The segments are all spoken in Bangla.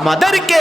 আমাদেরকে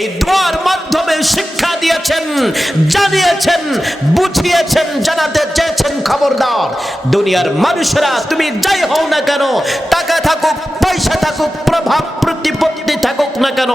এই দোয়ার মাধ্যমে শিক্ষা দিয়েছেন, জানিয়েছেন, বুঝিয়েছেন, জানাতে চেয়েছেন খবরদার। দুনিয়ার মানুষরা, তুমি যাই হও না কেন টাকা থাকুক, পয়সা থাকুক, প্রভাব, প্রতিপত্তি থাকুক না কেন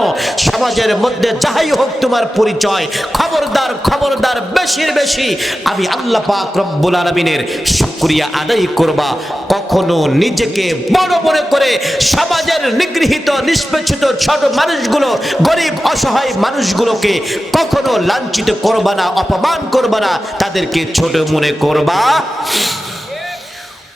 সমাজের মধ্যে যাই হোক তোমার পরিচয় খবরদার খবরদার বেশির বেশি আমি আল্লাহ পাক রব্বুল আলমিনের শুক্রিয়া আদায় করবা কখনো নিজেকে বড় মনে করে সমাজের নিগৃহীত নিষ্পেষিত ছোট মানুষগুলো গরিব অসহায় মানুষগুলোকে কখনো লাঞ্ছিত করবা না অপমান করবা না তাদেরকে ছোট মনে করবা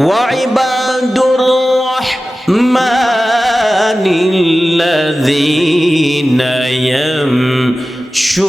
وعباد الرحمن الذين يمشون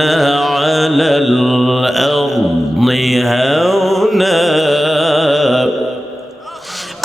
على الأرض هونا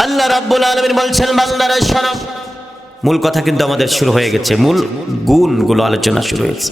আল্লাহ রাব্বুল আলামিন বলছেন বান্দারা শোনো মূল কথা কিন্তু আমাদের শুরু হয়ে গেছে মূল গুণগুলো আলোচনা শুরু হয়েছে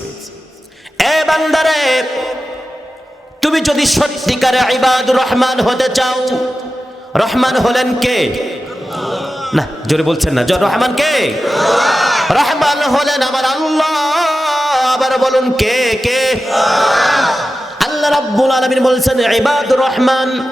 এ বান্দারে তুমি যদি সত্যিকারে ইবাদুর রহমান হতে চাও রহমান হলেন কে? না, জোরে বলছেন না। রহমান কে? রহমান হলেন আমার আল্লাহ। আবার বলুন কে কে? আল্লাহ রাব্বুল আলামিন বলছেন, ইবাদুর রহমান।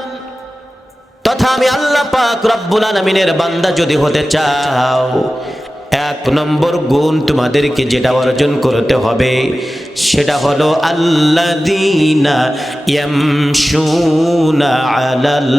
তথা আমি আল্লাহ পাক রব্বুল আলামিনের বান্দা যদি হতে চাও এক নম্বর গুণ তোমাদেরকে যেটা অর্জন করতে হবে, সেটা হলো আল্লাযীনা ইয়ামশুনা আলাল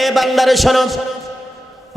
এ বান্দারে শোনো,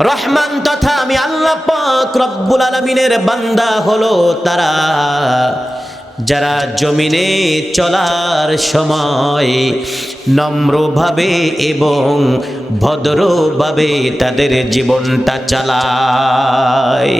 রহমান তথা আমি আল্লাহ পাক রব্বুল আলামিনের বান্দা হলো তারা। যারা জমিনে চলার সময় নম্রভাবে এবং ভদ্রভাবে তাদের জীবনটা চালায়।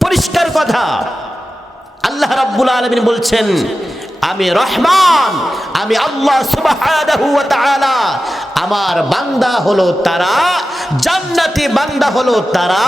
পরিষ্কার কথা। আল্লাহ রাব্বুল আলামিন বলছেন, আমি রহমান, আমি আল্লাহ তাআলা আমার বান্দা হলো তারা জান্নাতি বান্দা হলো তারা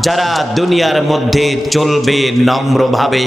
যারা দুনিয়ার মধ্যে চলবে নম্রভাবে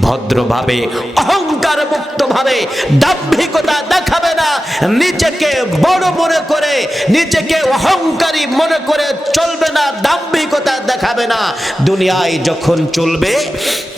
ভদ্রভাবে অহংকার মুক্তভাবে দাম্ভিকতা দেখাবে না। নিজেকে বড় মনে করে, নিজেকে অহংকারী মনে করে চলবে না, দাম্ভিকতা দেখাবে না। দুনিয়ায় যখন চলবে,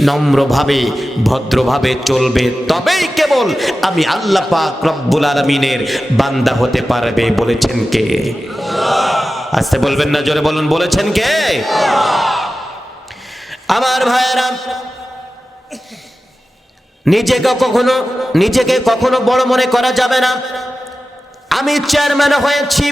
নম্রভাবে, ভদ্রভাবে চলবে, তবেই কেবল আমি আল্লাহ পাক রব্বুল আলমিনের বান্দা হতে পারবে বলেছেন কে? আসতে বলবেন না, জোরে বলুন, বলেছেন কে? আমার ভাইয়েরা নিজেকে কখনো নিজেকে কখনো বড় মনে করা যাবে না। আমি চেয়ারম্যান হয়েছি,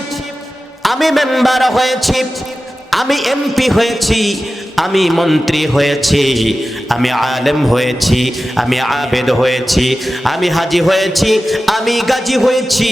আমি মেম্বার হয়েছি, আমি এমপি হয়েছি, আমি মন্ত্রী হয়েছি, আমি আলেম হয়েছি, আমি আবেদ হয়েছি, আমি হাজি হয়েছি, আমি গাজী হয়েছি।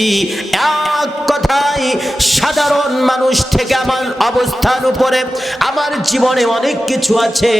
এক কথায়, সাধারণ মানুষ থেকে আমার অবস্থান উপরে আমার জীবনে অনেক কিছু আছে।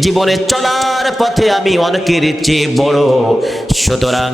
জীবনে চলার পথে আমি অনেকের চেয়ে বড়। সুতরাং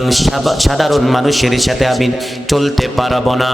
সাধারণ মানুষের সাথে আমি চলতে পারব না।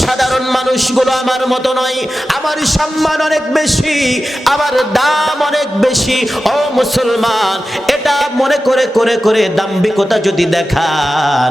সাধারণ মানুষগুলো আমার মতো নয়। আমার সম্মান অনেক বেশি, আমার দাম অনেক বেশি। ও মুসলমান, এটা মনে করে করে করে দাম্ভিকতা যদি দেখান,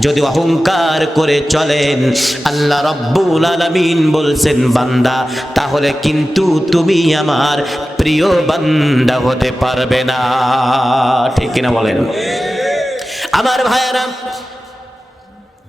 যদি অহংকার করে চলেন আল্লাহ রব্বুল আলামিন বলছেন, বান্দা, তাহলে কিন্তু তুমি আমার প্রিয় বান্দা হতে পারবে না। ঠিক কিনা বলেন? আমার ভাইয়েরা,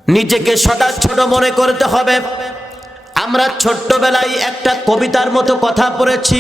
নিজেকে সদা ছোট মনে করতে হবে। আমরা ছোট্টবেলায় একটা কবিতার মতো কথা পড়েছি,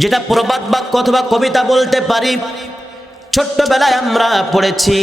যেটা প্রবাদ বাক্য অথবা কবিতা বলতে পারি। ছোট্টবেলায় আমরা পড়েছি,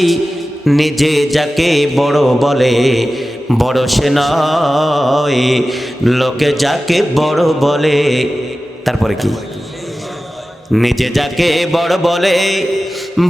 নিজে যাকে বড় বলে বড় সে নয়, লোকে যাকে বড় বলে, তারপরে কি? নিজে যাকে বড় বলে,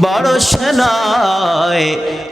বড় সে নয়,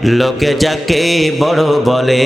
লোকে যাকে বড় বলে,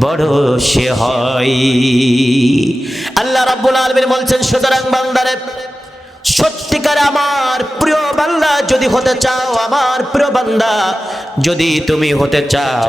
বড় সে হয়। আল্লাহ রাব্বুল আলামিন বলছেন, সুতরাং বান্দারে সত্যিকার আমার প্রিয় বান্দা যদি হতে চাও, আমার প্রিয় বান্দা যদি তুমি হতে চাও,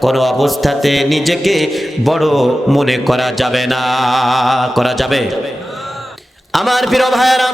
কোনো অবস্থাতে নিজেকে বড় মনে করা যাবে না, করা যাবে। আমার প্রিয় ভাইয়েরা,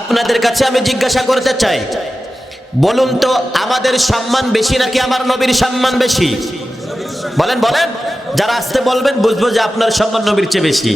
আপনাদের কাছে আমি জিজ্ঞাসা করতে চাই, বলুন তো আমাদের সম্মান বেশি নাকি আমার নবীর সম্মান বেশি? বলেন বলেন। যারা আসতে বলবেন, বুঝব যে আপনার সম্মান নবীর চেয়ে বেশি।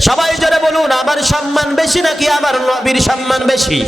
সবাই জোরে বলুন, আমার সম্মান বেশি নাকি আমার নবীর সম্মান বেশি?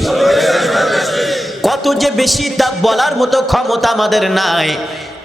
কত যে বেশি তা বলার মতো ক্ষমতা আমাদের নাই।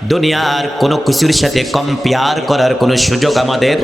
দুনিয়ার কোনো কিছুর সাথে কম্পেয়ার করার কোনো সুযোগ আমাদের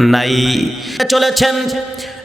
নাই। চলেছেন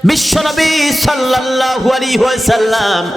বিশ্বনবী সাল্লাল্লাহু আলাইহি ওয়াসাল্লাম।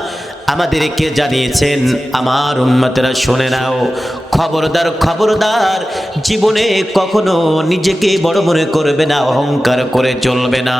আমাদেরকে জানিয়েছেন, আমার উন্মতেরা শুনে নাও, খবরদার খবরদার জীবনে কখনো নিজেকে বড় মনে করবে না, অহংকার করে চলবে না।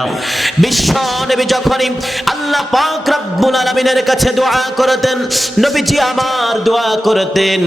বিশ্ব নবী যখনই আল্লাহ পাক রব্বুল আলামিনের কাছে দোয়া করতেন, নবীজি আমার দোয়া করতেন,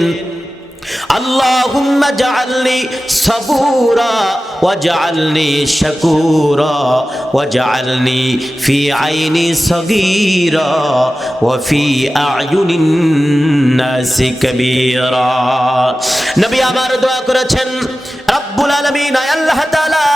আল্লাহুম্মা জাআলনি সাবুরা واجعلني شكورا واجعلني في عيني صغيرا وفي أعين الناس كبيرا নবী আমার দোয়া করেছেন রব্বুল আলামিন আয় আল্লাহ তাআলা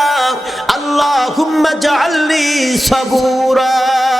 আল্লাহুম্মা জাআলনি সাবুরা আয়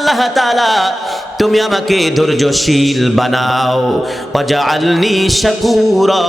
আল্লাহ তাআলা, তুমি আমাকে ধৈর্যশীল বানাও। ওয়াজআলনি শাকুরা,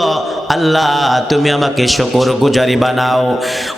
আল্লাহ, তুমি আমাকে শুকর গুজারি বানাও।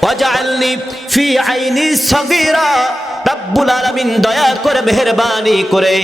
ওয়াজআলনি ফি আইনি সগীরা, রব্বুল আলামিন, দয়া করে, মেহেরবানি করে,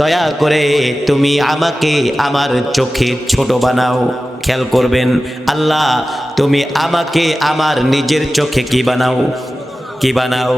দয়া করে তুমি আমাকে আমার চোখে ছোট বানাও। খেয়াল করবেন, আল্লাহ, তুমি আমাকে আমার নিজের চোখে কি বানাও? কি বানাও?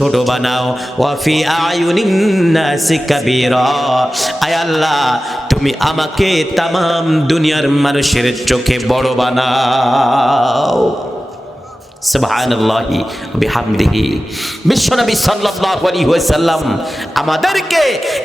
ছোট বানাও। ওয়াফি আয়ুনিন নাসি কাবীরা। আয় আল্লাহ, তুমি আমাকে তামাম দুনিয়ার মানুষের চোখে বড় বানাও। বিশ্বনবী সাল্লাল্লাহু আলাইহি ওয়াসাল্লাম আমাদেরকে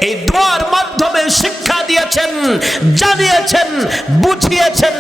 এই দোয়ার মাধ্যমে শিক্ষা দিয়েছেন, জানিয়েছেন, বুঝিয়েছেন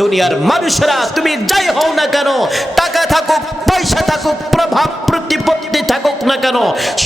দুনিয়ার মানুষরা, তুমি যাই হও না কেন টাকা থাকুক, পয়সা থাকুক, প্রভাব প্রতিপত্তি থাকুক না কেন,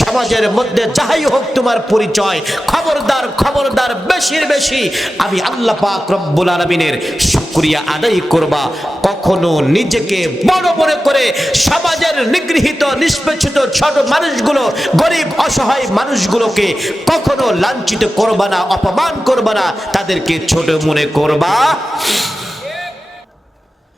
সমাজের মধ্যে যাই হোক তোমার পরিচয়, খবরদার খবরদার, বেশির বেশি, আমি আল্লাহ পাক রব্বুল আলামিনের শুকরিয়া আদায় করবা। কখনো নিজেকে বড় মনে করে সমাজের নিগৃহীত, নিষ্পেষিত ছোট মানুষগুলো, গরিব, অসহায় মানুষগুলোকে কখনো লাঞ্ছিত করবা না, অপমান করবা না, তাদেরকে ছোট মনে করবা।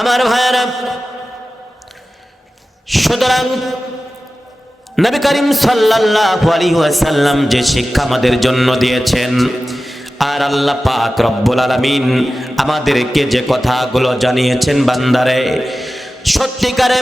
আমার ভাইয়ারা সুতরাং নবী করিম সাল্লাল্লাহু আলাইহি ওয়াসাল্লাম যে শিক্ষা আমাদের জন্য দিয়েছেন, আর আল্লাহ পাক রব্বুল আলামিন আমাদেরকে যে কথাগুলো জানিয়েছেন বান্দারে, সত্যিকারে,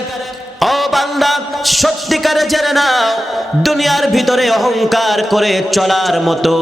ও বান্দা, সত্যিকারে জেনে নাও। দুনিয়ার ভিতরে অহংকার করে চলার মতো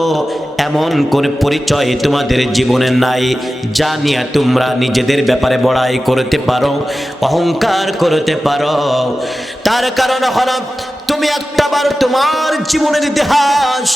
এমন কোন পরিচয় তোমাদের জীবনে নাই, যা নিয়ে তোমরা নিজেদের ব্যাপারে বড়াই করতে পারো, অহংকার করতে পারো। তার কারণ হলো তুমি একটাবার তোমার জীবনের ইতিহাস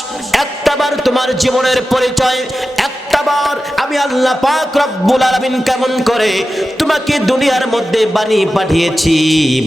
একটাবার তোমার জীবনের পরিচয় একটাবার আমি আল্লাহ পাক রব্বুল আলামিন কেমন করে তোমাকে দুনিয়ার মধ্যে বানিয়ে পাঠিয়েছি।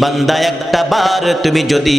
বান্দা একটাবার তুমি যদি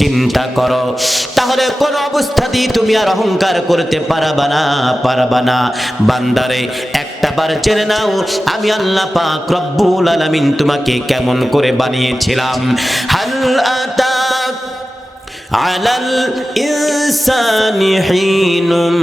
চিন্তা করো, তাহলে কোন অবস্থাতেই তুমি আর অহংকার করতে পারবা না পারবা না। বান্দারে একটাবার জেনে নাও, আমি আল্লাহ পাক রব্বুল আলামিন তোমাকে কেমন করে বানিয়েছিলাম। হাল আতা আলাল ইনসানি হিনুম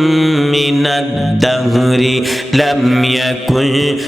মিনাদ দাহরি লাম ইয়াকুন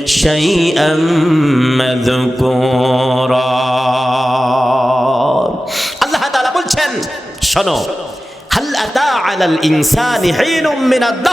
আল্লাহ তাআলা বলছেন, শোনো, হাল আতা আলাল ইনসানি হিনুম মিনাদ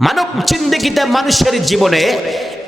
মানব জিন্দগিতে মানুষের জীবনে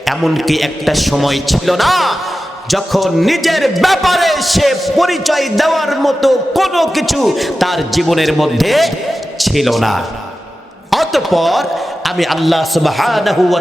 এমনকি একটা সময় ছিল না যখন নিজের ব্যাপারে সে পরিচয় দেওয়ার মতো কোনো কিছু তার জীবনের মধ্যে ছিল না। অতপর আমি আল্লাহ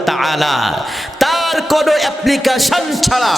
তাআলা তার কোনো অ্যাপ্লিকেশন ছাড়া,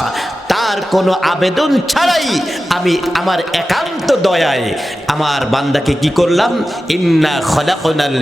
তার কোনো আবেদন ছাড়াই আমি আমার একান্ত দয়ায় আমার বান্দাকে কি করলাম? ইন্না খলাকনাল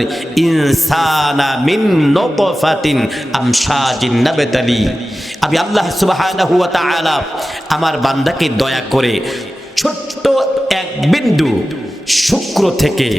ইনসানা মিন নতফাতিন আমশাজিন নাবতালি। আমি আল্লাহ সুবহানাহু ওয়া তাআলা আমার বান্দাকে দয়া করে ছোট্ট এক বিন্দু শুক্র থেকে,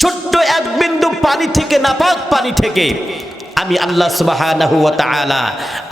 ছোট্ট এক বিন্দু পানি থেকে, নাপাক পানি থেকে আমি আল্লাহ তাআলা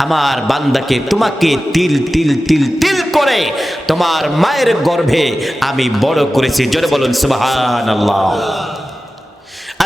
আমার বান্দাকে তোমাকে তিল তিল তিল তিল করে তোমার মায়ের গর্ভে আমি বড় করেছি। জোরে বলুন, সুবহানাল্লাহ।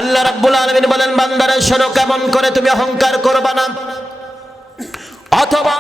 আল্লাহ রাব্বুল আলামিন বলেন, বান্দারা কেমন করে তুমি অহংকার করবা না? অথবা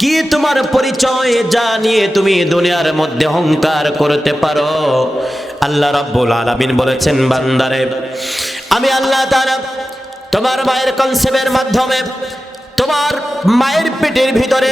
কি তোমার পরিচয় জানিয়ে তুমি দুনিয়ার মধ্যে অহংকার করতে পারো? আল্লাহ রাব্বুল আলামিন বলেছেন, বান্দারে, আমি আল্লাহ তাআলা তোমার মায়ের কনসেপ্টের মাধ্যমে তোমার মায়ের পেটের ভিতরে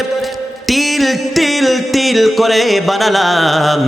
তিল তিল তিল করে বানালাম।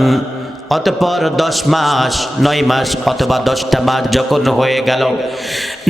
অতপর দশ মাস, নয় মাস অথবা দশটা মাস যখন হয়ে গেল,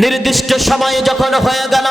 নির্দিষ্ট সময়ে যখন হয়ে গেল,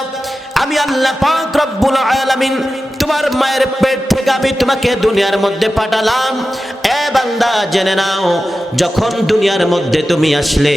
আমি আল্লাহ পাক রব্বুল আলামিন তোমার মায়ের পেট থেকে আমি তোমাকে দুনিয়ার মধ্যে পাঠালাম। এ বান্দা, জেনে নাও, যখন দুনিয়ার মধ্যে তুমি আসলে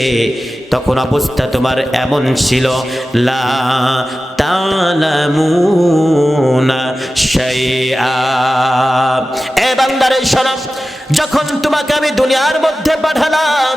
তখন অবস্থা তোমার এমন ছিল। লা যখন তোমাকে আমি দুনিয়ার মধ্যে পাঠালাম,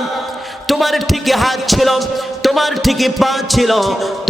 তোমার ঠিকই হাত ছিল। তোমার ঠিকই পা ছিল,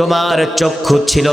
তোমার চক্ষু ছিল,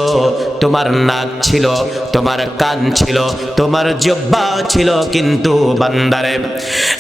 তোমার নাক ছিল, তোমার কান ছিল, তোমার জব্বা ছিল কিন্তু বান্দারে,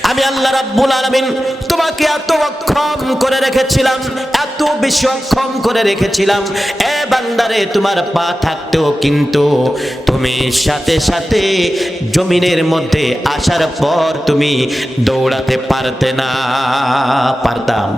আমি আল্লাহ রাব্বুল আলামিন তোমাকে এত অক্ষম করে রেখেছিলাম, এত বেশি অক্ষম করে রেখেছিলাম। এ বান্দারে, তোমার পা থাকতেও কিন্তু তুমি সাথে সাথে জমিনের মধ্যে আসার পর তুমি দৌড়াতে পারতে না, পারতাম।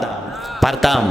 পারতাম।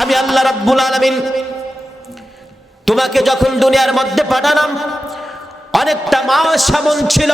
আমি আল্লাহ রাব্বুল আলামিন তোমাকে যখন দুনিয়ার মধ্যে পাঠালাম, অনেকটা মাস এমন ছিল।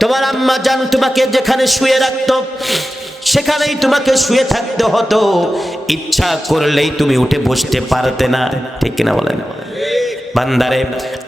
তোমার আম্মা জান তোমাকে যেখানে শুয়ে রাখতো, সেখানেই তোমাকে শুয়ে থাকতে হতো। ইচ্ছা করলেই তুমি উঠে বসতে পারতে না। ঠিক কিনা বলেন? বান্দারে,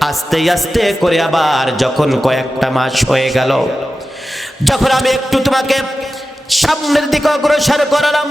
আস্তে আস্তে করে আবার যখন কয়েকটা মাস হয়ে গেল, যখন আমি একটু তোমাকে সামনের দিকে অগ্রসর করালাম।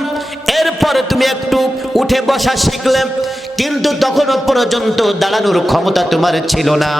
এরপরে তুমি একটু উঠে বসা শিখলে। কিন্তু তখনও পর্যন্ত দাঁড়ানোর ক্ষমতা তোমার ছিল না।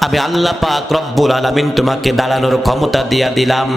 আমি আল্লাহ পাক রব্বুল আলামিন তোমাকে দাঁড়ানোর ক্ষমতা দিয়া দিলাম।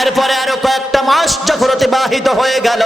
এরপরে আরও কয়েকটা মাস যখন অতিবাহিত হয়ে গেল,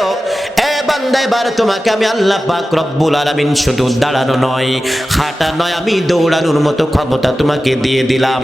এ বান্দা, এবার তোমাকে আমি আল্লাহ পাক রব্বুল আলামিন শুধু দাঁড়ানো নয়, হাঁটা নয়, আমি দৌড়ানোর মতো ক্ষমতা তোমাকে দিয়ে দিলাম।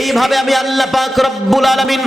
এইভাবে আমি আল্লাহ পাক রব্বুল আলামিন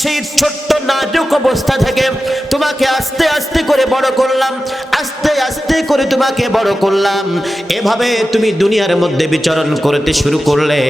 সেই ছোট্ট নাজুক অবস্থা থেকে তোমাকে আস্তে আস্তে করে বড় করলাম, আস্তে আস্তে করে তোমাকে বড় করলাম। এভাবে তুমি দুনিয়ার মধ্যে বিচরণ করতে শুরু করলে,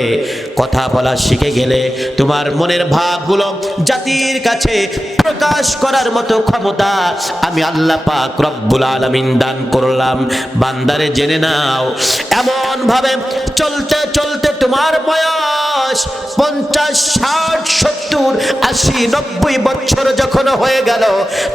কথা বলা শিখে গেলে তোমার মনের ভাবগুলো জাতির কাছে প্রকাশ করার মতো ক্ষমতা আমি আল্লাহ পাক রব্বুল আলামিন দান করলাম। বান্দারে জেনে নাও এমন ভাবে চলতে চলতে তোমার বয়স পঞ্চাশ, ষাট, সত্তর, আশি, নব্বই বছর যখন হয়ে গেল,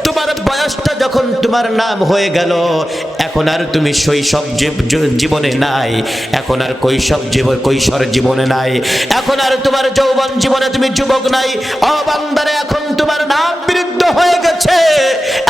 তোমার বয়সটা যখন তোমার নাম হয়ে গেল, এখন আর তুমি শৈশব জীব- জীবনে নাই, এখন আর কৈশব জীবন কৈশোর জীবনে নাই, এখন আর তোমার যৌবন জীবনে তুমি যুবক নাই। অবান্দারে এখন তোমার নাম বৃদ্ধ হয়ে গেছে।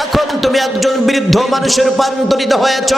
এখন তুমি একজন বৃদ্ধ মানুষের রূপান্তরিত হয়েছ।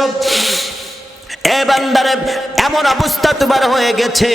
এমন অবস্থা তোমার হয়ে গেছে।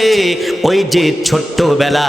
ওই যে ছোট্টবেলা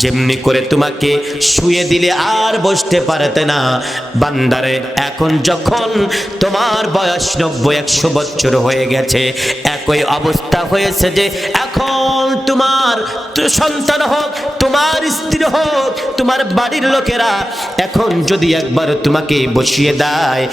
যেমনি করে তোমাকে শুয়ে দিলে আর বসতে পারতে না। বান্দারে, এখন যখন তোমার বয়স নব্বই, একশো বছর হয়ে গেছে, একই অবস্থা হয়েছে যে এখন তোমার সন্তান হোক, তোমার স্ত্রী হোক, তোমার বাড়ির লোকেরা এখন যদি একবার তোমাকে বসিয়ে দেয়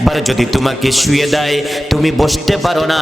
একবার যদি তোমাকে শুয়ে দেয়, তুমি বসতে পারো না।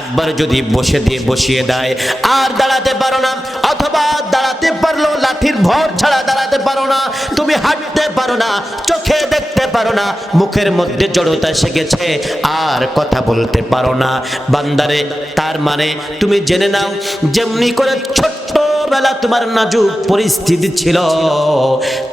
একবার যদি বসে দিয়ে বসিয়ে দেয়, আর দাঁড়াতে পারো না। অথবা দাঁড়াতে পারল, লাঠির ভর ছাড়া দাঁড়াতে পারো না। তুমি হাঁটতে পারো না, চোখে দেখতে পারো না, মুখের মধ্যে জড়তা এসে গেছে, আর কথা বলতে পারো না। বান্দারে, তার মানে তুমি জেনে নাও, যেমনি করে ছোট্টবেলা তোমার নাজুক পরিস্থিতি ছিল।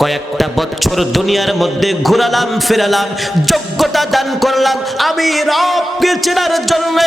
কয়েকটা বছর দুনিয়ার মধ্যে ঘুরালাম, ফেরালাম, যোগ্যতা দান করলাম। আমি রবকে চেনার জন্য,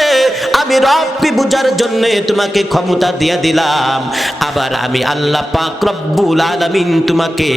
আমি রবকে বুঝার জন্য তোমাকে ক্ষমতা দিয়ে দিলাম। আবার আমি আল্লাহ পাক রব্বুল আলামিন তোমাকে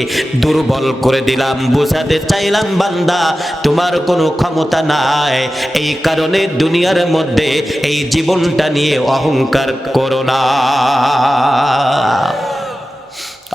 দুর্বল করে দিলাম। বুঝাতে চাইলাম, বান্দা, তোমার কোনো ক্ষমতা নাই। এই কারণে দুনিয়ার মধ্যে এই জীবনটা নিয়ে অহংকার করো না।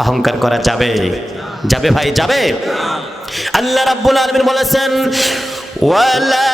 অহংকার করা যাবে। যাবে ভাই, যাবে। আল্লাহ রাব্বুল আলামিন বলেছেন, ওয়ালা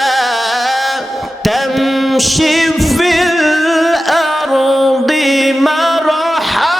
তামশি ফিল আরদি মারহা।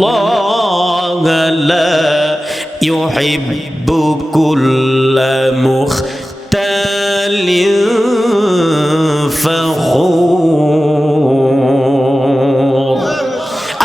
ইন্নাল্লাহা লা ইউহিব্বু কুল مختال فخور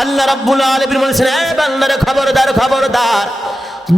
আল্লাহ রাব্বুল আলামিন বলেছেন এ বান্দারে খবরদার খবরদার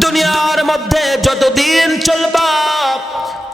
দুনিয়ার মধ্যে যতদিন চলবা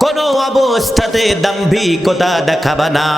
কোন অবস্থাতে দাম্ভিকতা দেখাবা না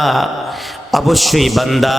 অবশ্যই বান্দা।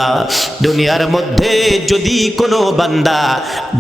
দুনিয়ার মধ্যে যদি কোনো বান্দা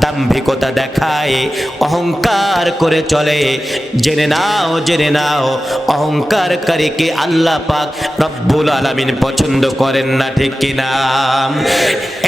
দাম্ভিকতা দেখায়, অহংকার করে চলে, জেনে নাও জেনে নাও, অহংকারকারীকে আল্লাহ পাক রব্বুল আলামিন পছন্দ করেন না, ঠিক কিনা?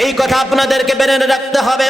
এই কথা আপনাদেরকে বেড়ে রাখতে হবে।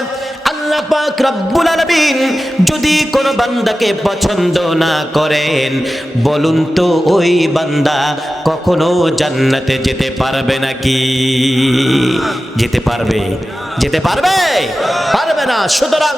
আল্লাহ পাক রব্বুল আলামিন যদি কোনো বান্দাকে পছন্দ না করেন, বলুন তো ওই বান্দা কখনো জান্নাতে যেতে পারবে নাকি? যেতে পারবে। যেতে পারবে? পারবে না। সুতরাং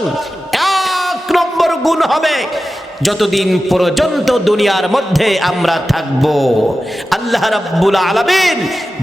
এক নম্বর গুণ হবে, যতদিন পর্যন্ত দুনিয়ার মধ্যে আমরা থাকব, আল্লাহ রাব্বুল আলামিন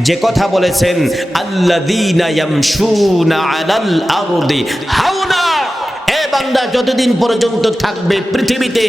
যে কথা বলেছেন, আল্লাযীনা ইয়ামশুনা আলাল আরদি এ বান্দা যতদিন পর্যন্ত থাকবে পৃথিবীতে,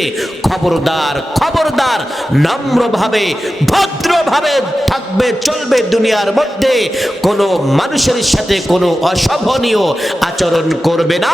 খবরদার খবরদার, নম্রভাবে, ভদ্রভাবে থাকবে, চলবে দুনিয়ার মধ্যে, কোনো মানুষের সাথে কোনো অশোভনীয় আচরণ করবে না।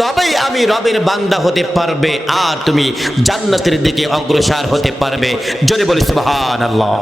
তবেই আমি রবের বান্দা হতে পারবে, আর তুমি জান্নাতের দিকে অগ্রসর হতে পারবে। যদি বলি, সুবহানাল্লাহ।